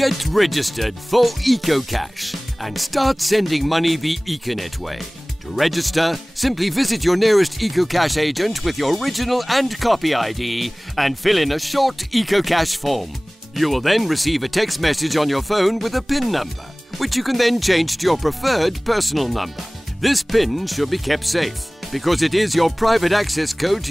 Get registered for EcoCash and start sending money the Econet way. To register, simply visit your nearest EcoCash agent with your original and copy ID and fill in a short EcoCash form. You will then receive a text message on your phone with a PIN number, which you can then change to your preferred personal number. This PIN should be kept safe because it is your private access code to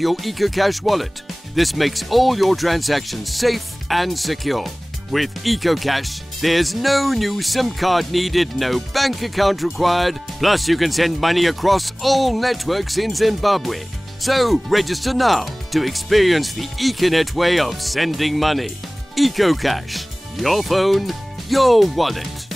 your EcoCash wallet. This makes all your transactions safe and secure. With EcoCash, there's no new SIM card needed, no bank account required, plus you can send money across all networks in Zimbabwe. So register now to experience the Econet way of sending money. EcoCash, your phone, your wallet.